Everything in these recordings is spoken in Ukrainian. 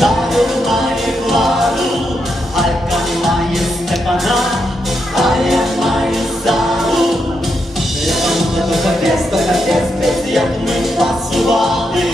Карл має владу, Харка має степана, а я маю залу. Капець, то капець, як ми пасували,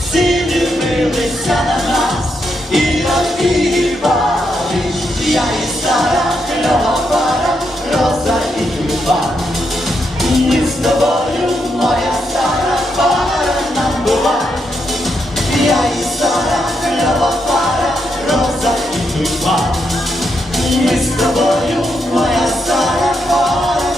всі дивилися на нас і розігрівали. Я і стара кльова пара, роза і люба. Ми з тобою моя.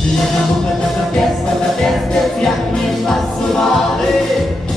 Молодець, молодець, як ми пасували.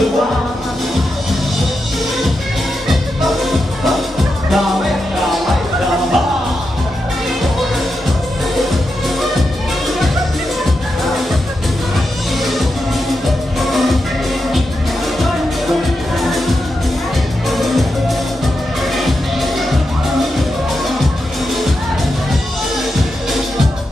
Well.